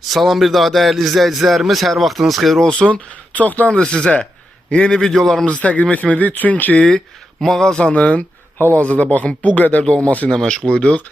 Salam bir daha değerli izleyicilerimiz, her vaxtınız xeyir olsun. Çoxdandır sizə yeni videolarımızı təqdim etmirdik. Çünki mağazanın hal-hazırda baxın bu qədər də olması ilə məşğuluyduk.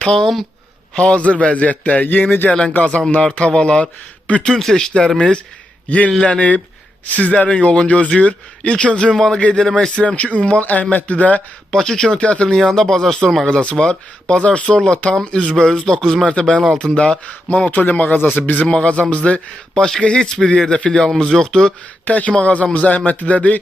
Tam hazır vəziyyətdə yeni gələn qazanlar, tavalar, bütün çeşidlərimiz yenilənib. Sizlərin yolunu gözləyir. İlk öncə ünvanı qeyd eləmək istəyirəm ki, ünvan Əhmədlidə Bakı Kino Teatrının yanında Bazar Store mağazası var. Bazar Store'la tam üzbəüz 9 mərtəbənin altında Monotoli mağazası bizim mağazamızdır. Başqa heç bir yerdə filialımız yoxdur. Tək mağazamız Əhmədlidədir.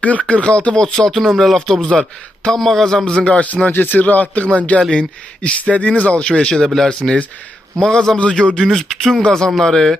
40, 46 və 36 nömrəli avtobuslar tam mağazamızın qarşısından keçir. Rahatlıqla gəlin. İstədiyiniz alış-veriş edə bilərsiniz. Mağazamızda gördüyünüz bütün qazanları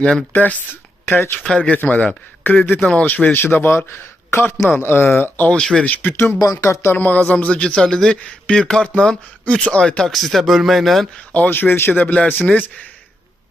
yəni dərs tək fərq etmədən kreditlə alış-verişi də var. Kartla ə, alış-veriş bütün bank kartları mağazamızda keçərlidir. Bir kartla 3 ay taksitə bölməklə alış-veriş edə bilərsiniz.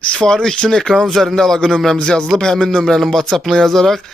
Sifariş üçün ekran üzərində əlaqə nömrəmiz yazılıb. Həmin nömrənin WhatsApp-ına yazaraq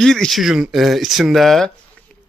1-2 gün ə, içində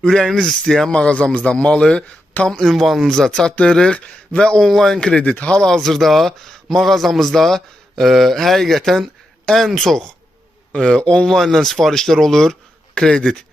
ürəyiniz istəyən mağazamızdan malı tam ünvanınıza çatdırırıq və onlayn kredit hal-hazırda mağazamızda ə, həqiqətən ən çox e, onlaynla sifarişlər olur, kredit.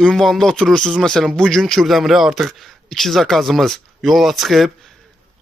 Ünvanda oturursunuz, məsələn, bu gün Kürdəmirə artıq iki zakazımız yola çıxıb.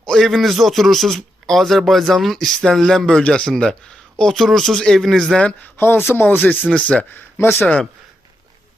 Evinizdə oturursunuz Azərbaycanın istənilən bölgəsində. Oturursunuz evinizdən hansı malı seçsinizsə. Məsələn,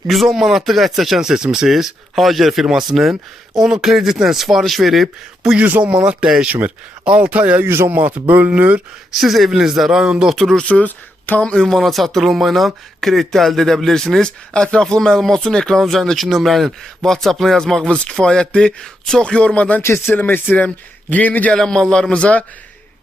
110 manatlıq ət çəkən seçmisiniz Hager firmasının. Onu kreditlə sifariş verib bu 110 manat dəyişmir. 6 aya 110 manat bölünür. Siz evinizdə rayonda oturursunuz. Tam ünvana çatdırılmayla kredit əldə edə bilirsiniz. Ətraflı məlumat üçün ekran üzərindəki nömrənin WhatsApp-ına yazmağınız kifayətdir. Çox yormadan keçiş eləmək istəyirəm yeni gələn mallarımıza.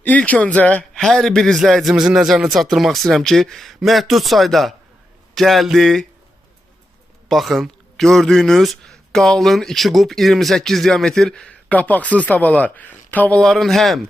İlk öncə hər bir izləyicimizin nəzərinə çatdırmaq istəyirəm ki, məhdud sayda gəldi, Bakın gördüğünüz qalın 2 qub 28 diametr qapaqsız tavalar. Tavaların həm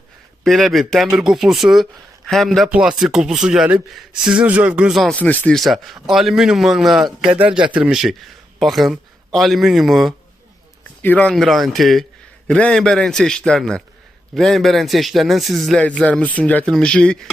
belə bir dəmir quplusu, həm də plastik quplusu gəlib. Sizin zövqünüz hansını istəyirsə, alüminiumuna qədər gətirmişik. Baxın, alüminiumu, İran qraniti, rəngbərəng çeşidlərlə, rəngbərəng çeşidlərlə siz izləyicilərimiz üçün gətirmişik.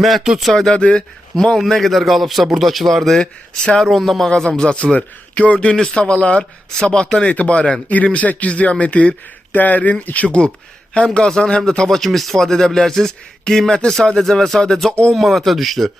Məhdud saydadır. Mal nə qədər qalıbsa buradakılardır. Səhər onda mağazamız açılır. Gördüyünüz tavalar sabahdan etibarən 28 diametr, dərin 2 qub. Həm qazan, həm də tava kimi istifadə edə bilərsiniz. Qiyməti sadəcə və sadəcə 10 manata düşdü.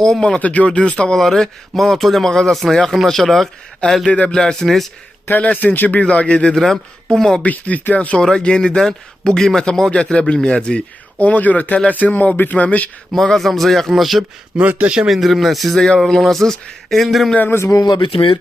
10 manata gördüyünüz tavaları Manatolya mağazasına yaxınlaşaraq əldə edə bilərsiniz. Tələsin ki, bir daha qeyd edirəm, bu mal bitdikdən sonra yenidən bu qiymətə mal gətirə bilməyəcəyik. Ona görə tələsin mal bitməmiş mağazamıza yaxınlaşıb möhtəşəm endirimdən siz də yararlanasınız. Endirimlərimiz bununla bitmir.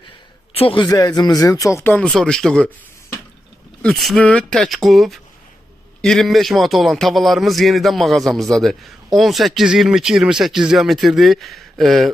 Çox izləyicimizin çoxdan da soruşduğu üçlü tək qub 25 manata olan tavalarımız yenidən mağazamızdadır. 18, 22, 28 diametrdir. Ee,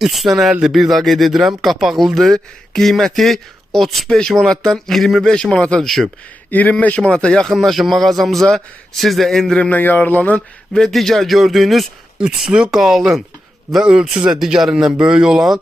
3 dənə əldir. Bir daha qeyd edirəm. Qapaqlıdır. Qiyməti 35 manatdan 25 manata düşüb. 25 manata yaxınlaşın mağazamıza. Siz də endirimdən yararlanın və digər gördüyünüz üçlü qalın və ölçüsü də digərindən böyük olan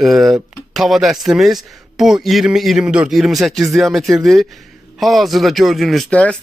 e, tava dəstimiz bu 20, 24, 28 diametrdir. Hal-hazırda gördüyünüz dəst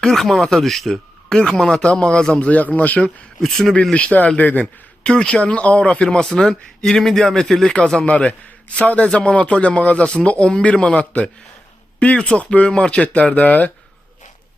40 manata düştü. 40 manata mağazamıza yaxınlaşın, üçünü birlikdə əldə edin. Türkiyənin Aura firmasının 20 diametrlik qazanları sadəcə Manatolya mağazasında 11 manatdır. Bir çox böyük marketlərdə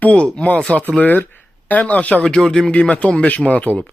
bu mal satılır. Ən aşağı gördüyüm qiyməti 15 manat olub.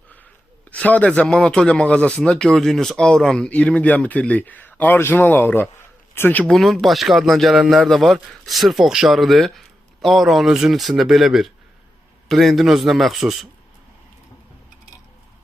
Sadəcə Manatolya mağazasında gördüyünüz Aura'nın 20 diametrlik orijinal Aura. Çünki bunun başqa adla gələnləri də var. Sırf oxşarıdır. Aura'nın özünün içində belə bir brendin özünə məxsus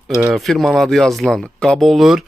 e, firmanın adı yazılan qab olur.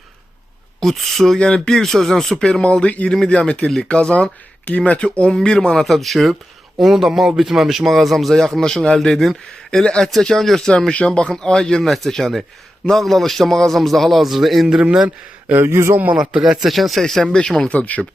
Qutusu, yəni bir sözlə super maldır, 20 diametrlik qazan, qiyməti 11 manata düşüb. Onu da mal bitməmiş mağazamıza yaxınlaşın əldə edin. Elə ət çəkəni göstərmişəm. Baxın Aygerin ət çəkəni. Nağd alışda mağazamızda hal-hazırda endirimdən e, 110 manatlıq ət çəkən 85 manata düşüb.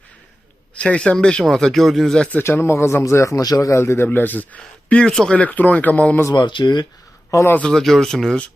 85 manata gördüyünüz ət çəkəni mağazamıza yaxınlaşaraq əldə edə bilərsiniz. Bir çox elektronika malımız var ki, hal-hazırda görürsünüz.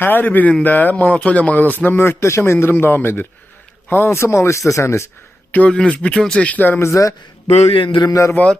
Hər birində Manatolya mağazasında möhtəşəm endirim davam edir. Hansı malı istəsəniz, gördüyünüz bütün çeşidlərimizdə böyük endirimlər var.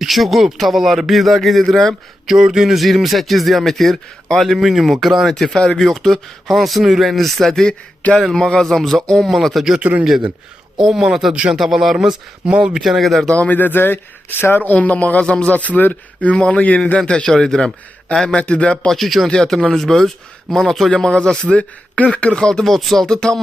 İki qulp tavaları bir daha qeyd edirəm. Gördüyünüz 28 diametr alüminiumu, qraniti fərqi yoxdur. Hansını ürəyiniz istədi? Gəlin mağazamıza 10 manata götürün gedin. 10 manata düşən tavalarımız mal bitənə qədər davam edəcək. Səhər 10-da mağazamız açılır. Ünvanı yenidən təkrar edirəm. Əhmədlidə Bakı Kino Teatrından üzbəüz Manatolya mağazasıdır. 40, 46 və 36 tam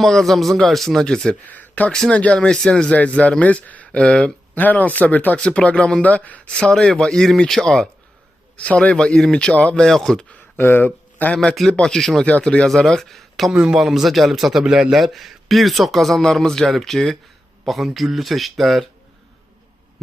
mağazamızın qarşısından keçir. Taksi ilə gəlmək istəyən izləyicilərimiz e, hər hansısa bir taksi proqramında Sarayeva 22A Sarayeva 22A və yaxud e, Əhmədli Bakı Kino Teatrı yazaraq tam ünvanımıza gəlib çata bilərlər. Bir çox qazanlarımız gəlib ki, baxın güllü çeşidlər,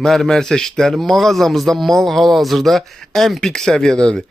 mərmər çeşidləri mağazamızda mal hal-hazırda ən pik səviyyədədir.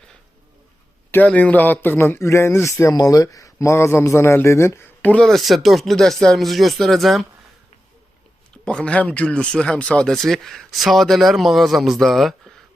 Gəlin rahatlıqla ürəyiniz istəyən malı mağazamızdan əldə edin. Burada da sizə dörtlü dəstlərimizi göstərəcəm. Baxın həm güllüsü, həm sadəsi. Sadələr mağazamızda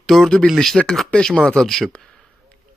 4-ü birlikdə 45 manata düşüb.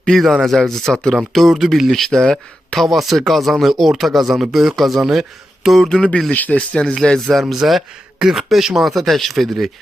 Bir daha nəzərinizi çatdıram. 4-ü birlikdə tavası, qazanı, orta qazanı, böyük qazanı 4-ünü birlikdə istəyən izləyicilərimizə 45 manata təklif edirik.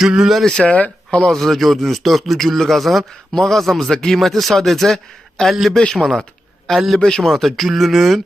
Güllülər isə hal-hazırda gördüyünüz dörtlü güllü qazan mağazamızda qiyməti sadəcə 55 manat. 55 manata güllünün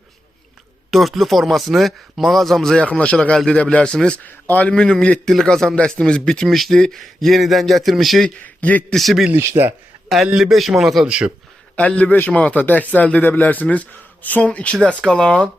dörtlü formasını mağazamıza yaxınlaşaraq əldə edə bilərsiniz. Alüminium 7-li qazan dəstimiz bitmişdi. Yenidən gətirmişik. 7-si birlikdə 55 manata düşüb. 55 manata dəst əldə edə bilərsiniz. Son 2 dəst qalan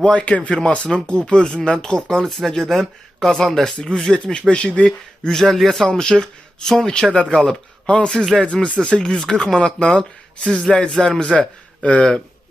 Wyken firmasının qulpu özündən Tuxovkanın içinə gedən qazan dəsti 175 idi. 150-yə salmışıq. Son 2 ədəd qalıb. Hansı izləyicimiz istəsə 140 manatla siz izləyicilərimizə e,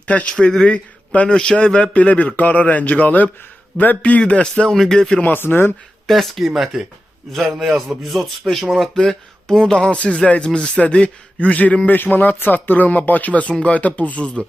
təklif edirik. Bənövşəyi və belə bir qara rəngi qalıb və bir dəstə Unigey firmasının dəst qiyməti üzərində yazılıb 135 manatdır. Bunu da hansı izləyicimiz istədi? 125 manat çatdırılma Bakı və Sumqayıta pulsuzdur.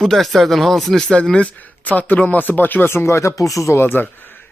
Bu dəstlərdən hansını istədiniz? Çatdırılması Bakı və Sumqayıta pulsuz olacaq.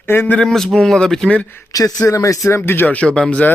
Endirimimiz bununla da bitmir. Keçid eləmək istəyirəm digər şöbəmizə.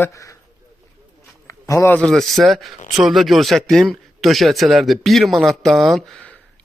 Hal-hazırda sizə çöldə göstərdiyim döşəkçələrdir. 1 manatdan,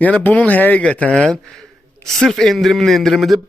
yəni bunun həqiqətən sırf endirimin endirimidir.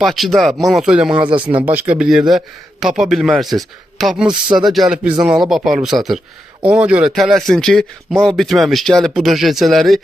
Bakıda Manatolya mağazasından başqa bir yerdə tapa bilmərsiniz. Tapmısınızsa da gəlib bizdən alıb aparıb satır. Ona görə tələsin ki, mal bitməmiş, gəlib bu döşəkçələri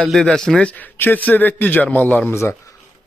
əldə edəsiniz. Keçsək digər mallarımıza.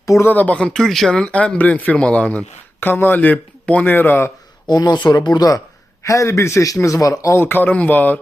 Burada da baxın Türkiyənin ən brend firmalarının Kanali, Bonera, ondan sonra burada hər bir çeşidimiz var. Alkarım var.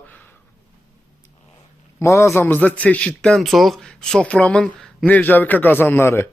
Mağazamızda çeşiddən çox soframın Nerjavika qazanları,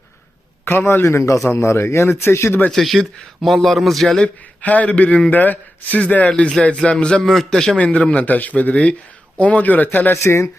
Kanalinin qazanları, yəni çeşid və çeşid mallarımız gəlib. Hər birində siz dəyərli izləyicilərimizə möhtəşəm endirimlə təklif edirik. Ona görə tələsin.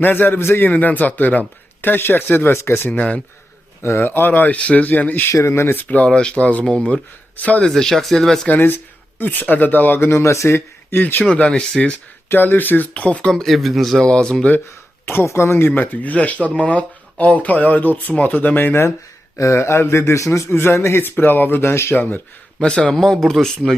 Nəzərinizə yenidən çatdırıram. Tək şəxsiyyət vəsiqəsi ilə e, arayışsız, yəni iş yerindən heç bir arayış lazım olmur. Sadəcə şəxsiyyət vəsiqəniz 3 ədəd əlaqə nömrəsi, ilkin ödənişsiz, gəlirsiniz, Tuxovka evinizə lazımdır. Tuxovkanın qiyməti 180 manat, 6 ay ayda 30 manat ödəməklə e, əldə edirsiniz. Üzərinə heç bir əlavə ödəniş gəlmir. Məsələn, mal burada üstündə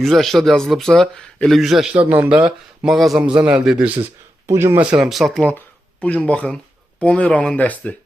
180 yazılıbsa, elə 180 ilə də mağazamızdan əldə edirsiniz. Bu gün məsələn satılan, bu gün baxın, Boneranın dəsti.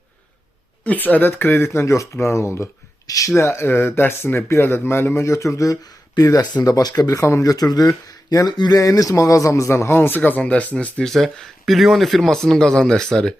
3 ədəd kreditlə götürülən oldu. 2 də e, dəstini bir ədəd müəllimə götürdü, bir dəstini də başqa bir xanım götürdü. Yəni ürəyiniz mağazamızdan hansı qazan dəstini istəyirsə, Bilioni firmasının qazan dəstləri.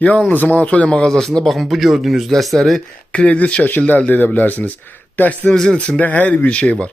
Yalnız Manatolya mağazasında baxın bu gördüyünüz dəstləri kredit şəkildə əldə edə bilərsiniz. Dəstimizin içində hər bir şey var.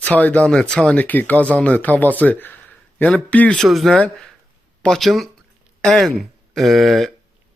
Çaydanı, çaniki, qazanı, tavası. Yəni bir sözlə Bakının ən e,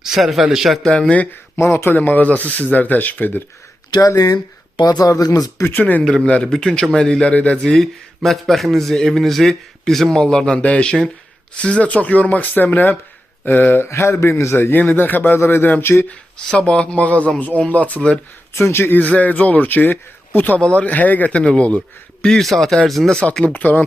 sərfəli şərtlərini Manatolya mağazası sizlərə təklif edir. Gəlin, bacardığımız bütün endirimləri, bütün köməklikləri edəcəyik. Mətbəxinizi, evinizi bizim mallardan dəyişin. Sizə çox yormaq istəmirəm. Hər birinizə yenidən xəbərdar edirəm ki, sabah mağazamız 10-da açılır. Çünki izləyici olur ki, bu tavalar həqiqətən elə olur. 1 saat ərzində satılıb qutaran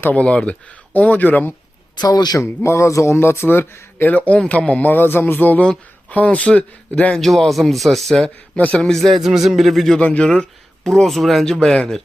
tavalardır. Ona görə çalışın, mağaza 10-da açılır. Elə 10 tamam mağazamızda olun. Hansı rəngi lazımdırsa sizə, məsələn izləyicimizin biri videodan görür, bu rozov rəngi bəyənir.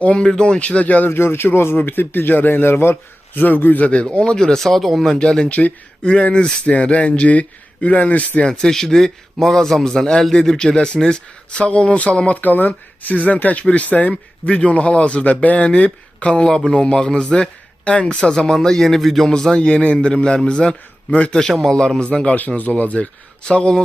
11-də 12-də gəlir görür ki, rozov bitib, digər rənglər var zövqü üzə deyil. Ona görə saat 10-dan gəlin ki, ürəyiniz istəyən rəngi, ürəyiniz istəyən çeşidi mağazamızdan əldə edib gedəsiniz. Sağ olun, salamat qalın. Sizdən tək bir istəyim videonu hal-hazırda bəyənib kanala abunə olmağınızdır. Ən qısa zamanda yeni videomuzdan, yeni endirimlərimizdən, möhtəşəm mallarımızdan qarşınızda olacaq. Sağ olun,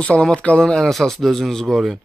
salamat qalın, ən əsası da özünüzü qoruyun.